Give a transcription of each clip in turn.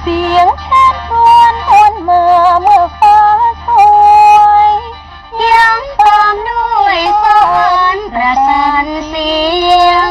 เสียงแค่ครวญหวนเมื่อเมื่อฟ้าสวยยังตามด้วยสวรรค์ประสานเสียง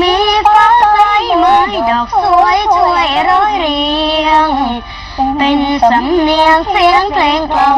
มีฟ้าใสไม้ดอกสวยช่วยร้อยเรียง เป็นสำเนียงเสียงเพลงกล่อม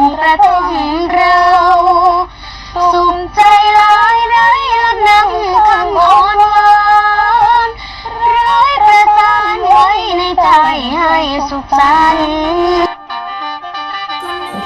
ในใจให้สุขสันต์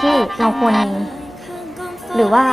ที่เราควรมีหรือว่า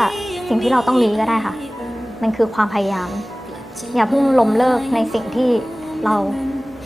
สิ่งที่เราต้องมีก็ได้ค่ะ มันคือความพยายาม อย่าเพิ่งล้มเลิกในสิ่งที่เรา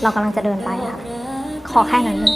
เรากำลังจะเดินไปค่ะ ขอแค่นั้นเลย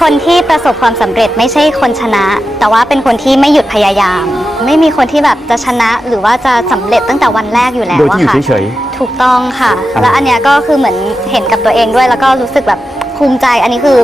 คนที่ประสบความสำเร็จไม่ใช่คนชนะ แต่ว่าเป็นคนที่ไม่หยุดพยายาม ไม่มีคนที่แบบจะชนะหรือว่าจะสำเร็จตั้งแต่วันแรกอยู่แล้วโดยที่อยู่อะค่ะเฉย ถูกต้องค่ะ ครับ แล้วอันเนี้ยก็คือเหมือนเห็นกับตัวเองด้วย แล้วก็รู้สึกแบบภูมิใจ อันนี้คือ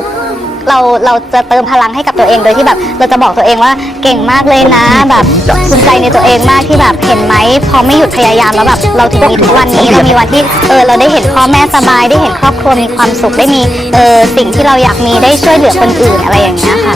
เราเราจะเติมพลังให้กับตัวเองโดยที่แบบ เราจะบอกตัวเองว่าเก่งมากเลยนะ แบบภูมิใจในตัวเองมากที่แบบเห็นไหมพอไม่หยุดพยายามแล้วแบบเราถึงมีทุกวันนี้เรามีวันที่เออเราได้เห็นพ่อแม่สบายได้เห็นครอบครัวมีความสุขได้มีเออสิ่งที่เราอยากมีได้ช่วยเหลือคนอื่นอะไรอย่างเงี้ยค่ะ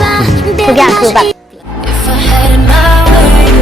ทุกอย่างคือแบบ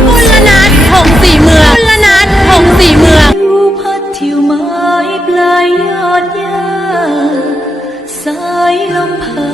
กุลนัทหงสีเมืองกุลนัทหงสีเมืองดูพัดทิ วไม้ปลายยอดหญ้าสายลมพา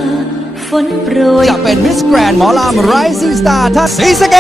ฝนโปรยจะเป็นมิสแกรนหมอลำ Rising Star ท่านศรีสะเก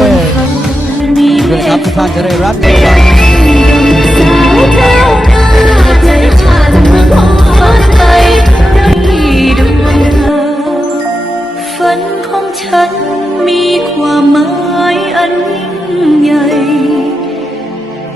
ษมีด้วยนะครับทุกท่านจะได้รับใจฉันฝันไปดั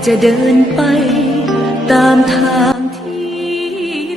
จะเดินไปตามทางที่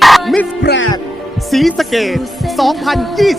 ฝันมิสแกรนด์ศรีสะเกด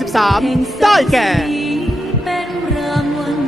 2023 ได้แก่ เป็นรางวัล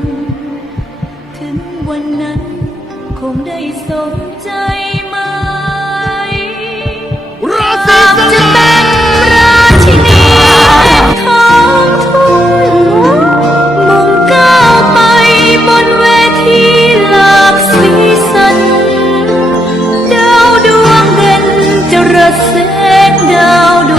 ถึงวันนั้น คงได้สมใจ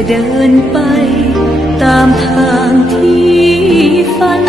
จะเดินไป ตามทางที่ฝัน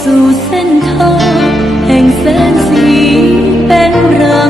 สู่เส้นทางแห่งแสนสีเป็นราง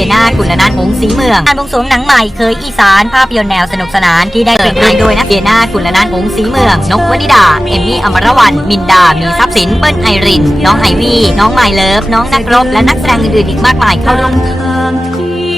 ยนากุลนัทหงสีเมืองการบวงสรวงหนังใหม่เคยอีสานภาพยนตร์แนวสนุกสนานที่ได้เปิดด้วยโดยนะเดียนากุลนัทหงสีเมือง นกวนิดา เอมมี่อมรวันมินดา มีทรัพย์สินเปิ้ลไอริน น้องไอวี่ น้องไมเลิฟ น้องนักรบ และนักแสดงอื่นๆอีกมากมายเข้าร่วมทางที่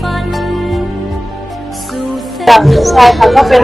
ฝันสู่เส้นใช่ค่ะก็เป็น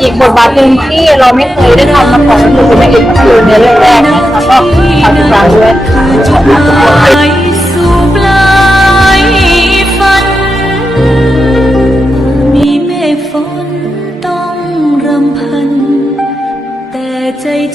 อีกบทบาทหนึ่งที่เราไม่เคยได้ทำมาก่อนก็คือเป็นเอกภาพยนตร์ในเรื่องแรกนะคะก็ฝากติดตามด้วย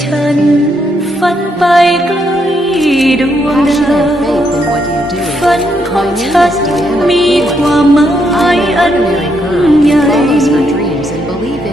ฉันฝันไปไกลดวงดาวฝันของฉันมีความหมายอันใหญ่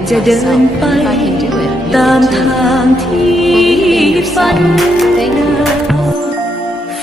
จะเดินไปตามทางที่ฝัน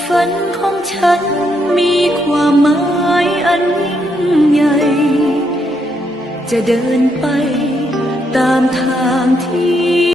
ฝันของฉันมีความหมายอันยิ่งใหญ่ จะเดินไปตามทางที่